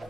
Hi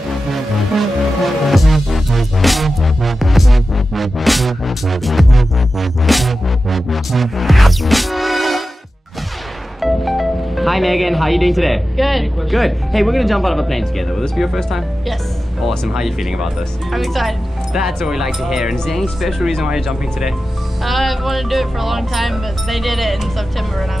Megan, how are you doing today? Good. Good. Hey, we're gonna jump out of a plane together. Will this be your first time? Yes. Awesome. How are you feeling about this? I'm excited. That's what we like to hear. And is there any special reason why you're jumping today? Uh, I've wanted to do it for a long time, but they did it in September and I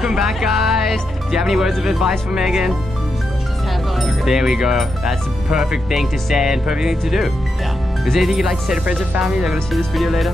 welcome back guys. Do you have any words of advice for Megan? Just have fun. There we go. That's the perfect thing to say and perfect thing to do. Yeah. Is there anything you'd like to say to friends and family? They're gonna see this video later.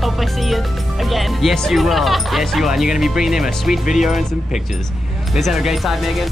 Hope I see you again. Yes, you will. yes, you will. And you're gonna be bringing them a sweet video and some pictures. Let's have a great time, Megan.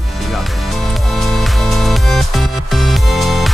You.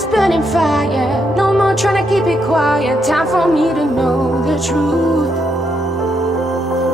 I got this burning fire. No more trying to keep it quiet. Time for me to know the truth.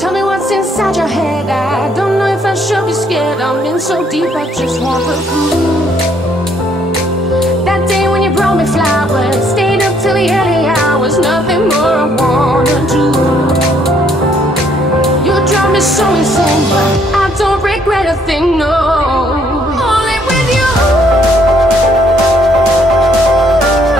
Tell me what's inside your head. I don't know if I should be scared. I'm in so deep, I just want the proof. That day when you brought me flowers, stayed up till the early hours. Nothing more I wanna do. You drive me so insane, but I don't regret a thing, no.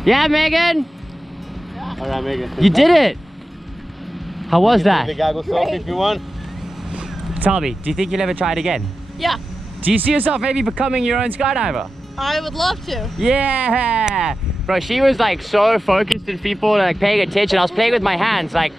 yeah, Megan, All right, Megan. you did it. How was The that? guy goes off if you want. Tell me, do you think you'll ever try it again? Yeah. Do you see yourself maybe becoming your own skydiver? I would love to. Yeah! Bro, she was like so focused and people like paying attention. I was playing with my hands, like.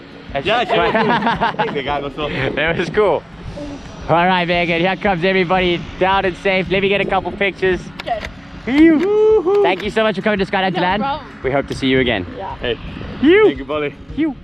Yeah, she was too. I the guy goes off. That was cool. All right, Megan, here comes everybody down and safe. Let me get a couple pictures. Okay. Thank you so much for coming to Skydive to No Land. problem. We hope to see you again. Yeah. Hey, You. thank you, buddy. You.